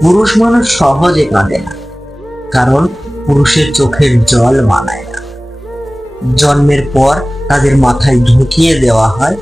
পুরুষ মানুষ সহজে কাঁদে না, কারণ পুরুষের চোখের জল মানায় না। জন্মের পর তাদের মাথায় ঢুকিয়ে দেওয়া হয়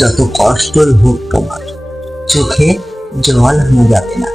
যত কষ্টই হোক তোমার, চোখে জল আনা যাবে না।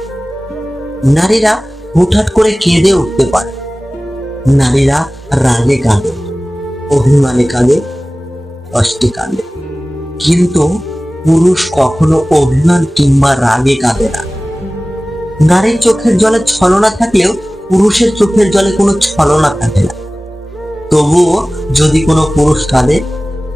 নারীরা হুটহাট করে কেঁদে উঠতে পারে। নারীরা রাগে কাঁদে, অভিমানে কাঁদে, কষ্টে কাঁদে। কিন্তু পুরুষ কখনো অভিমান কিংবা রাগে কাঁদে না। নারীর চোখের জলে ছলনা থাকলেও পুরুষের চোখের জলে কোনো ছলনা থাকে না। তবুও যদি কোনো পুরুষ কাঁদে,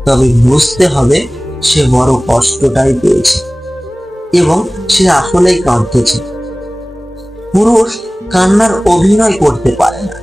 তবে বুঝতে হবে সে বড় কষ্টটাই পেয়েছে এবং সে আসলেই কাঁদতেছে। পুরুষ কান্নার অভিনয় করতে পারে না।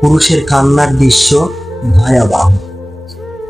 পুরুষের কান্নার দৃশ্য ভয়াবহ।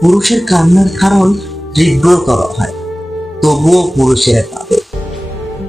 পুরুষের কান্নার কারণ তীব্রতর হয়, তবুও পুরুষের কাঁদে।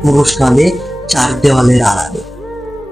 পুরুষ কাঁদে চার দেওয়ালের আড়ালে।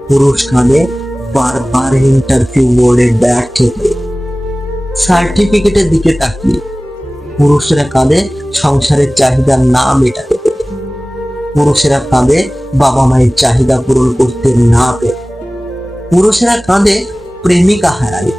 পুরুষ কাঁদে বারবার ইন্টারভিউ বোর্ডের ব্যর্থ হয়ে। সার্টিফিকেটের দিকে তাকিয়ে পুরুষেরা কাঁদে সংসারের চাহিদা না মেটাতে পেরে। পুরুষেরা কাঁদে বাবা মায়ের চাহিদা পূরণ করতে না পেরে। পুরুষেরা কাঁদে প্রেমিকা হারালে।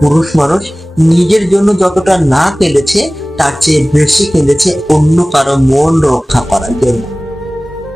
পুরুষ মানুষ নিজের জন্য যতটা না কেঁদেছে, তার চেয়ে বেশি কেঁদেছে অন্য কারও মন রক্ষা করার জন্য।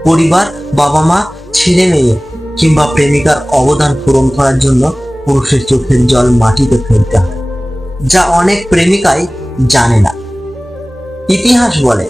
পরিবার বাবা মা ছেলে মেয়ে কিংবা প্রেমিকার অবদান পূরণ করার জন্য পুরুষের চোখের জল মাটিতে ফেলতে হয়, যা অনেক প্রেমিকাই জানে না। ইতিহাস বলে,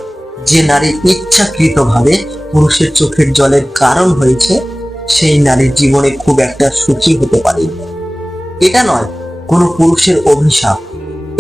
যে নারী ইচ্ছাকৃতভাবে পুরুষের চোখের জলের কারণ হয়েছে, সেই নারীর জীবনে খুব একটা সুখী হতে পারে এটা নয়, কোনো পুরুষের অভিশাপ,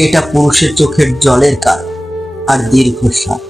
এটা পুরুষের চোখের জলের কারণ আর দীর্ঘশ্বাস।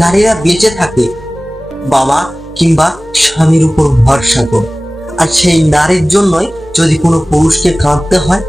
নারীরা বেঁচে থাকে বাবা কিংবা স্বামীর উপর ভরসা করে। আর সেই নারীর জন্যই যদি কোনো পুরুষকে কাঁদতে হয়,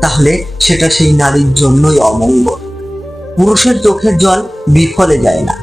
তাহলে সেটা সেই নারীর জন্যই অমঙ্গল। পুরুষের চোখের জল বিফলে যায় না,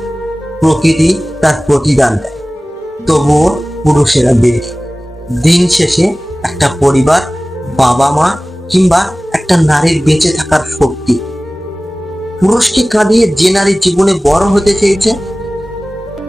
প্রকৃতি তার প্রতিদান দেয়। তবুও পুরুষেরা বেশ দিন শেষে একটা পরিবার বাবা মা কিংবা একটা নারীর বেঁচে থাকার শক্তি। পুরুষকে কাঁদিয়ে যে নারী জীবনে বড় হতে চেয়েছে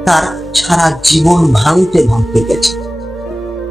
তার সারা জীবন ভাঙতে ভাঙতে গেছে।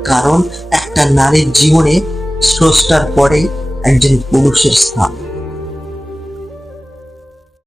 কারণ একটা নারীর জীবনে স্রষ্টার পরে একজন পুরুষের স্থান।